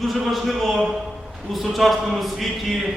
Дуже важливо у сучасному світі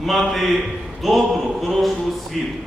мати добру, хорошу освіту.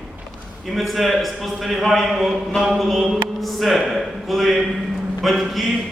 І ми це спостерігаємо навколо себе, коли батьки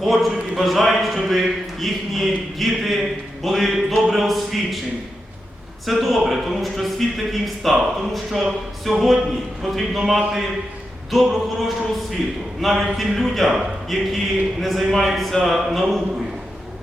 хочуть і бажають, щоб їхні діти були добре освічені. Це добре, тому що світ таким став, тому що сьогодні потрібно мати добру, хорошу освіту, навіть тим людям, які не займаються наукою,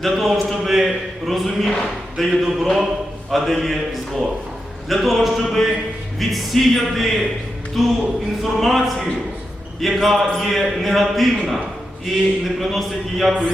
для того, щоб розуміти, де є добро, а де є зло. Для того, щоб відсіяти ту інформацію, яка є негативна і не приносить ніякої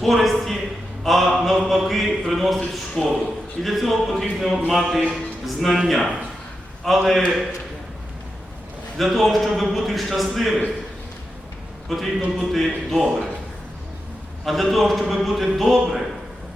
користі, а навпаки приносить шкоду. І для цього потрібно мати знання. Але для того, щоб бути щасливим, потрібно бути добрим. А для того, щоб бути добрим,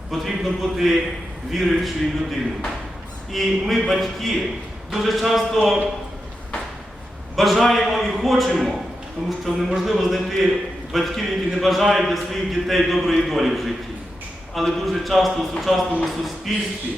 потрібно бути віруючою людиною. І ми, батьки, дуже часто бажаємо і хочемо, тому що неможливо знайти батьків, які не бажають для своїх дітей доброї долі в житті. Але дуже часто у сучасному суспільстві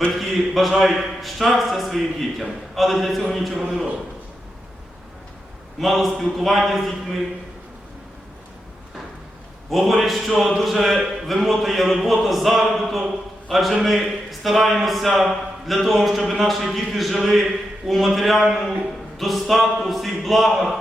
батьки бажають щастя своїм дітям, але для цього нічого не роблять. Мало спілкування з дітьми. Говорять, що дуже вимотує робота, заробіток, адже ми стараємося для того, щоб наші діти жили у матеріальному достатку, у всіх благах.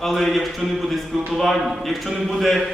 Але якщо не буде спілкування, якщо не буде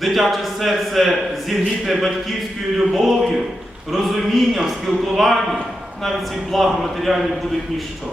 дитяче серце зігріте батьківською любов'ю, розумінням, спілкуванням, навіть ці блага матеріальні будуть ніщо.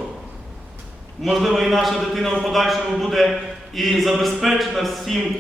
Можливо, і наша дитина в подальшому буде і забезпечена всім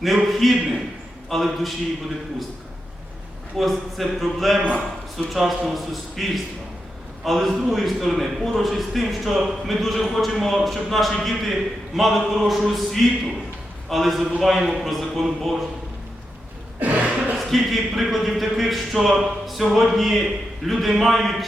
необхідним, але в душі їй буде пустка. Ось це проблема сучасного суспільства. Але з другої сторони, поруч із тим, що ми дуже хочемо, щоб наші діти мали хорошу освіту, але забуваємо про закон Божий. Скільки прикладів таких, що сьогодні люди мають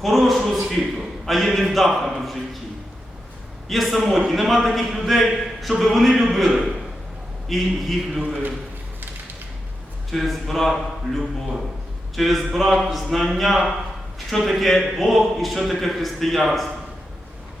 хорошу освіту, а є невдахами в житті. Є самотні. Нема таких людей, щоб вони любили і їх любили. Через брак любові, через брак знання, що таке Бог і що таке християнство.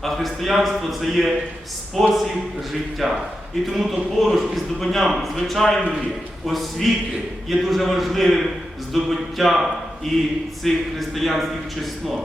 А християнство це є спосіб життя. І тому то поруч із здобуттям звичайної освіти є дуже важливим здобуття і цих християнських чеснот.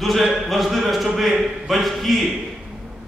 Дуже важливо, щоб батьки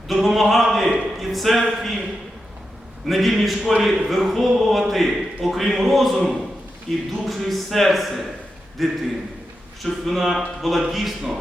допомагали і церкві в недільній школі виховувати, окрім розуму, і душу, і серце дитини, щоб вона була дійсно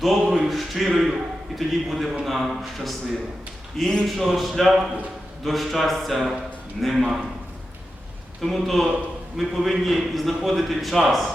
доброю, щирою, і тоді буде вона щаслива. Іншого шляху до щастя немає. Тому то ми повинні знаходити час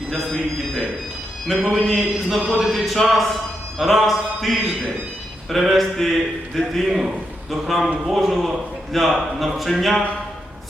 і для своїх дітей. Ми повинні знаходити час раз в тиждень привести дитину до храму Божого для навчання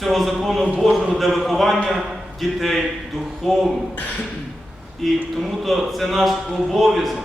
цього закону Божого, для виховання дітей духовно. І тому то це наш обов'язок.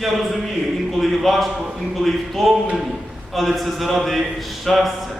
Я розумію, інколи і важко, інколи і втомлені, але це заради щастя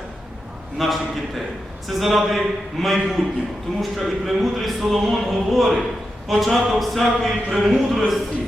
наших дітей. Це заради майбутнього. Тому що і премудрий Соломон говорить, початок всякої премудрості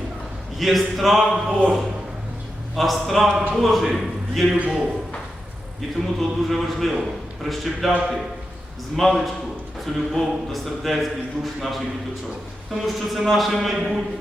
є страх Божий, а страх Божий є любов. І тому то дуже важливо прищепляти з маличку цю любов до сердець і душ наших діточок. Тому що це наше майбутнє.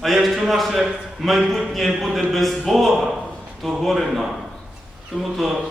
А якщо наше майбутнє буде без Бога, то горе нам. Тому то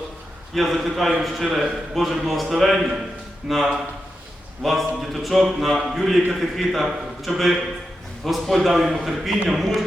я закликаю щире Боже благословення на вас, діточок, на Юрія Катехита, щоб Господь дав йому терпіння, мужність.